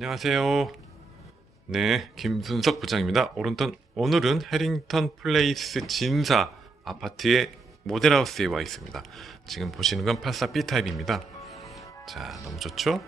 안녕하세요. 네, 김순석 부장입니다. 오른편 오늘은 해링턴 플레이스 진사 아파트의 모델하우스에 와 있습니다. 지금 보시는 건 84B 타입입니다. 자, 너무 좋죠?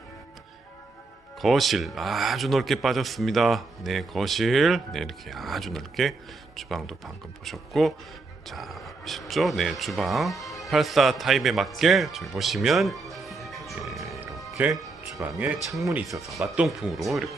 거실 아주 넓게 빠졌습니다. 네, 거실 네 이렇게 아주 넓게 주방도 방금 보셨고 자 보셨죠? 네, 주방 84 타입에 맞게 저기 보시면 네, 이렇게 주방에 창문이 있어서 맞동풍으로 이렇게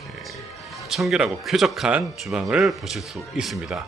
청결하고 쾌적한 주방을 보실 수 있습니다.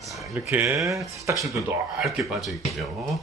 자, 이렇게 세탁실도 넓게 빠져 있고요.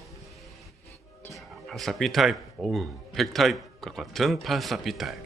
84B 타입, 오우, 100 타입과 같은 84B 타입.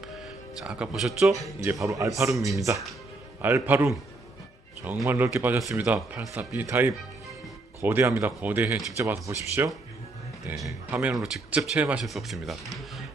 자, 아까 보셨죠? 이게 바로 알파룸입니다. 알파룸. 정말 넓게 빠졌습니다. 84B 타입. 거대합니다. 거대해. 직접 와서 보십시오. 네, 화면으로 직접 체험하실 수 없습니다.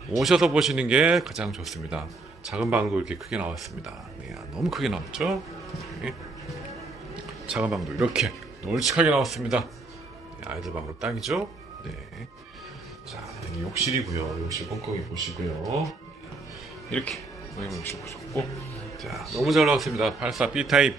오셔서 보시는 게 가장 좋습니다. 작은 방도 이렇게 크게 나왔습니다. 네, 아, 너무 크게 나왔죠? 네. 작은 방도 이렇게 널찍하게 나왔습니다. 네, 아이들 방으로 딱이죠? 네. 자, 여기 욕실이고요. 욕실 뻥뻥이 보시고요. 이렇게 모양 욕실 보셨고, 자, 너무 잘 나왔습니다. 84B 타입,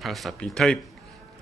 84B 타입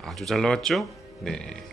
아주 잘 나왔죠? 네.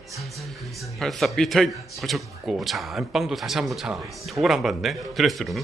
84B 타입 보셨고, 자, 안방도 다시 한번 자, 저걸 안 봤네. 드레스룸.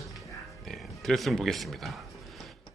네, 드레스룸 보겠습니다.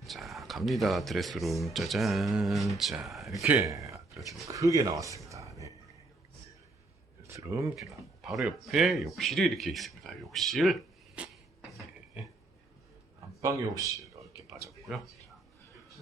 자, 갑니다. 드레스룸. 짜잔. 자, 이렇게 드레스룸 크게 나왔습니다. 네. 드레스룸 이렇게 나오고 바로 옆에 욕실이 이렇게 있습니다. 욕실. 네. 안방 욕실 이렇게 빠졌고요.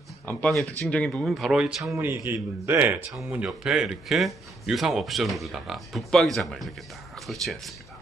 자, 안방의 특징적인 부분 바로 이 창문이 이게 있는데 창문 옆에 이렇게 유상 옵션으로다가 붙박이장을 이렇게 딱 설치했습니다.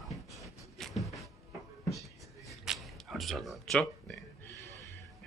아주 잘 나왔죠? 네.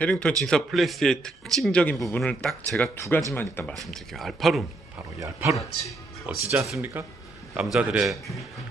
해링턴 진사 플레이스의 특징적인 부분을 딱 제가 두 가지만 일단 말씀드릴게요. 알파룸, 바로 이 알파룸. 멋지지 않습니까? 남자들의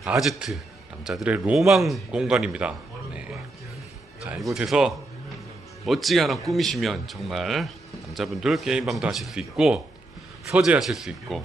아지트, 남자들의 로망 공간입니다. 네. 자, 이곳에서 멋지게 하나 꾸미시면 정말 남자분들 게임방도 하실 수 있고 서재하실 수 있고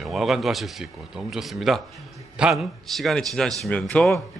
영화관도 하실 수 있고 너무 좋습니다. 단 시간이 지나시면서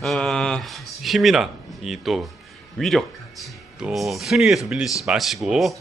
아, 힘이나 이 또 위력 또 순위에서 밀리지 마시고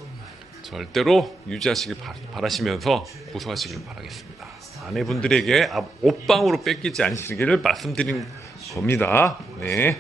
절대로 유지하시길 바, 바라시면서 고소하시길 바라겠습니다. 아내분들에게 앞- 옷방으로 뺏기지 않으시기를 말씀드린 겁니다. 네.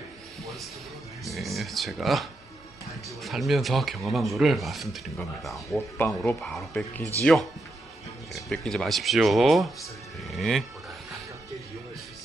네, 제가 살면서 경험한 거를 말씀드린 겁니다. 옷방으로 바로 뺏기지요. 네, 뺏기지 마십시오. 네.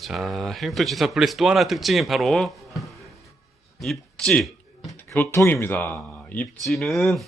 자, 행토 지사 플레이스 또 하나 특징이 바로 입지, 교통입니다. 입지는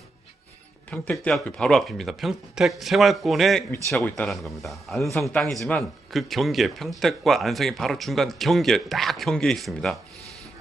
평택대학교 바로 앞입니다. 평택 생활권에 위치하고 있다는 겁니다. 안성 땅이지만 그 경계, 평택과 안성의 바로 중간 경계, 딱 경계에 있습니다.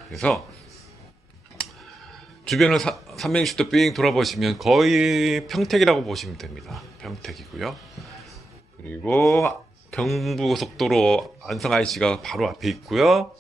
그래서 주변을 360도 삥 돌아보시면 거의 평택이라고 보시면 됩니다. 평택이고요. 그리고 경부고속도로 안성 IC가 바로 앞에 있고요.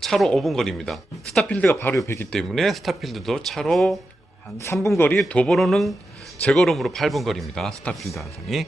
차로 5분 거리입니다. 스타필드가 바로 옆에 있기 때문에 스타필드도 차로 한 3분 거리, 도보로는 제걸음으로 8분 거리입니다. 스타필드 안성이.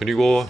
그리고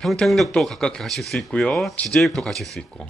평택역도 가깝게 가실 수 있고요. 지제역도 가실 수 있고.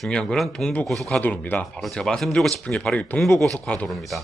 중요한 거는 동부고속화도로입니다. 바로 제가 말씀드리고 싶은 게 바로 이 동부고속화도로입니다.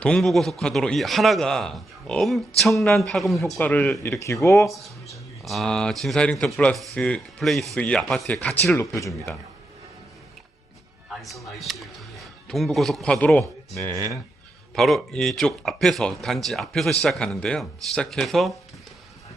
동부고속화도로 이 하나가 엄청난 파급 효과를 일으키고 아, 진사 해링턴 플러스 플레이스 이 아파트의 가치를 높여줍니다. 동부고속화도로 네 바로 이쪽 앞에서 단지 앞에서 시작하는데요 시작해서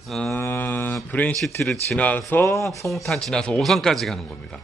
어, 브레인시티를 지나서 송탄 지나서 오산까지 가는 겁니다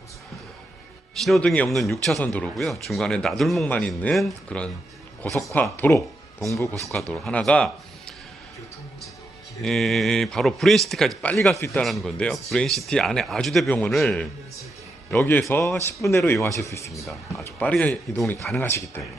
신호등이 없는 6차선 도로고요 중간에 나들목만 있는 그런 고속화 도로 동부 고속화 도로 하나가 교통 문제도 이, 바로 브레인시티까지 빨리 갈 수 있다는 건데요 브레인시티 안에 아주대병원을 여기에서 10분 내로 이용하실 수 있습니다. 아주 빠르게 이동이 가능하시기 때문에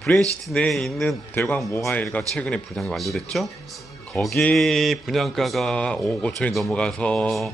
브레인시티 내에 있는 대광 모하일가 최근에 분양이 완료됐죠. 거기 분양가가 5억 5천이 넘어가서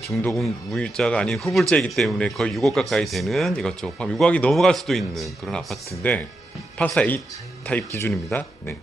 중도금 무이자가 아닌 후불제이기 때문에 거의 6억 가까이 되는 이것저것 포함 6억이 넘어갈 수도 있는 그런 아파트인데 84A 타입 기준입니다. 네.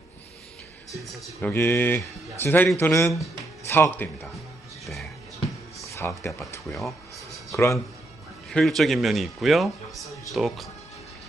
여기 진사이링턴은 4억대입니다. 네. 4억대 아파트고요. 그런 효율적인 면이 있고요. 또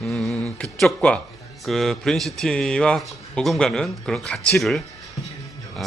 음, 그쪽과 그 브레인시티와 버금가는 그런 가치를 아,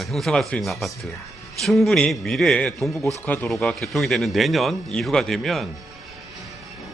형성할 수 있는 아파트. 충분히 미래에 동부고속화도로가 개통이 되는 내년 이후가 되면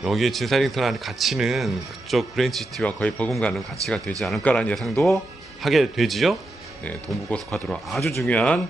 여기 진사링턴 안의 가치는 그쪽 브레인시티와 거의 버금가는 가치가 되지 않을까라는 예상도 하게 되지요. 네, 동부고속화도로 아주 중요한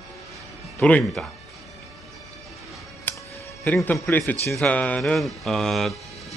도로입니다. 해링턴 플레이스 진사는 어,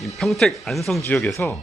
이 평택 안성 지역에서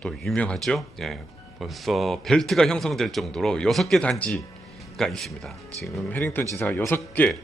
또 유명하죠. 예, 벌써 벨트가 형성될 정도로 6개 단지 가 있습니다. 지금 해링턴 지사가 6개,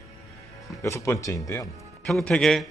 여섯 번째인데요. 평택에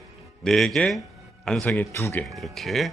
4개, 안성에 2개 이렇게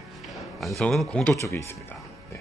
안성은 공도 쪽에 있습니다. 네.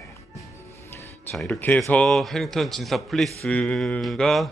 자 이렇게 해서 해링턴 진사 플레이스가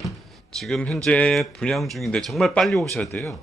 지금 현재 분양 중인데 정말 빨리 오셔야 돼요.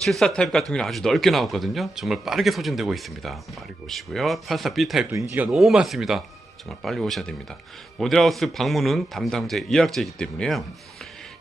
74 타입 같은 경우는 아주 넓게 나왔거든요. 정말 빠르게 소진되고 있습니다. 빠르게 오시고요. 84 B 타입도 인기가 너무 많습니다. 정말 빨리 오셔야 됩니다. 모델하우스 방문은 담당자 예약제이기 때문에요.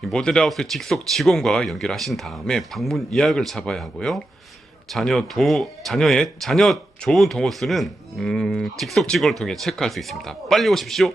이 모델하우스 직속 직원과 연결하신 다음에 방문 예약을 잡아야 하고요. 자녀 도 자녀의 자녀 좋은 동호 수는 음, 직속 직원을 통해 체크할 수 있습니다. 빨리 오십시오.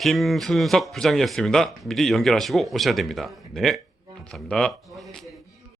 김순석 부장이었습니다. 미리 연결하시고 오셔야 됩니다. 네, 감사합니다.